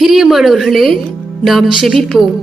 பிரியமானவர்களே நாம் செபிப்போம்.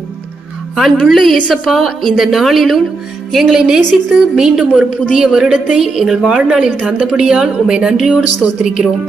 அன்புள்ள இயேசப்பா இந்த நாளிலும் எங்களை நேசித்து மீண்டும் ஒரு புதிய வருடத்தை எங்கள் வாழ்நாளில் தந்தபடியால் உம்மை நன்றியோடு ஸ்தோத்திரிக்கிறோம்.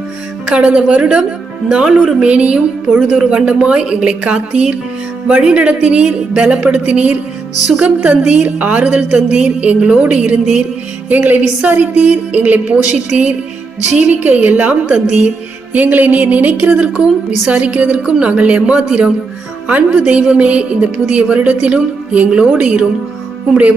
கடந்த வருடம் நாளொரு மேனியும் பொழுதொரு வண்ணமாய் எங்களை காத்தீர். வழி நடத்தினீர் பலப்படுத்தினீர் சுகம் தந்தீர் ஆறுதல் தந்தீர் எங்களோடு இருந்தீர். எங்களை விசாரித்தீர் எங்களை போஷித்தீர். ஜீவிக்க எல்லாம் தந்தீர். எங்களை நீர் நினைக்கிறதற்கும் விசாரிக்கிறதற்கும் நாங்கள் எம்மாத்திரம் அன்பு தெய்வமே இந்த புதிய வருடத்திலும் எங்களோடு இரும். உம்முடைய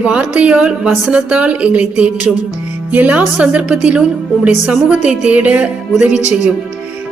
வார்த்தையால் வசனத்தால் எங்களை தேற்றும். எல்லா சந்தர்ப்பத்திலும் உம்முடைய சமூகத்தை தேட உதவி செய்யும்.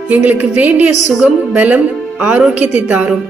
எங்களுக்கு வேண்டிய சுகம் பலம் ஆரோக்கியத்தை தாரும்.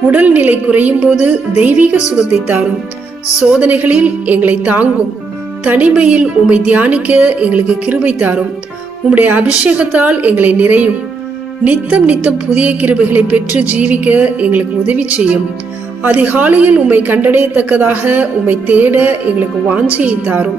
உடல் நிலை குறையும் போது தெய்வீக சுகத்தை தாரும். சோதனைகளில் எங்களை தாங்கும். தனிமையில் உம்மை தியானிக்க எங்களுக்கு கிருபை தாரும். உம்முடைய அபிஷேகத்தால் எங்களை நிறையும். நித்தம் நித்தம் புதிய கிருபைகளை பெற்று ஜீவிக்க எங்களுக்கு உதவி செய்யும். அதிகாலையில் உம்மை கண்டடையத்தக்கதாக உம்மை தேட எங்களுக்கு வாஞ்சியை தாரும்.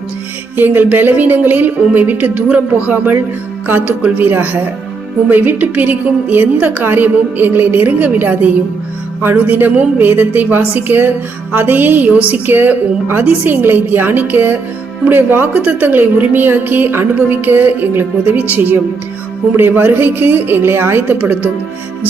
எங்கள் பலவீனங்களில் உம்மை விட்டு தூரம் போகாமல் காத்துக்கொள்வீராக. உம்மை விட்டு பிரிக்கும் எந்த காரியமும் எங்களை நெருங்க விடாதேயும். அனுதினமும் வேதத்தை வாசிக்க அதையே யோசிக்க உம் அதிசயங்களை தியானிக்க உம்முடைய வாக்குத்தத்தங்களை உரிமையாக்கி அனுபவிக்க எங்களுக்கு உதவி செய்யும். உம்முடைய வருகைக்கு எங்களை ஆயத்தப்படுத்தும்.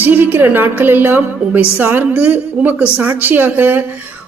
ஜீவிக்கிற நாட்கள் எல்லாம் உம்மை சார்ந்து உமக்கு சாட்சியாக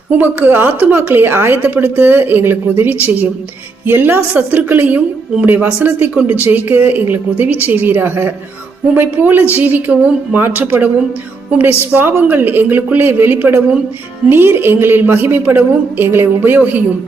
உமக்கு ஆத்துமாக்களை ஆயத்தப்படுத்த எங்களுக்கு உதவி செய்யும். எல்லா சத்துருக்களையும் உம்முடைய வசனத்தை கொண்டு ஜெயிக்க எங்களுக்கு உதவி செய்வீராக. உம்மை போல ஜீவிக்கவும் மாற்றப்படவும் உம்முடைய சுவாபங்கள் எங்களுக்குள்ளே வெளிப்படவும் நீர் எங்களில் மகிமைப்படவும் எங்களை உபயோகியும்.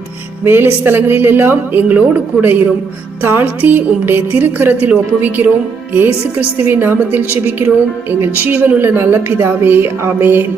வேலை ஸ்தலங்களில் எல்லாம் எங்களோடு கூட இரும். தாழ்த்தி உம்முடைய திருக்கரத்தில் ஒப்புவிக்கிறோம். இயேசு கிறிஸ்துவின் நாமத்தில் செபிக்கிறோம் எங்கள் ஜீவனுள்ள நல்ல பிதாவே ஆமேன்.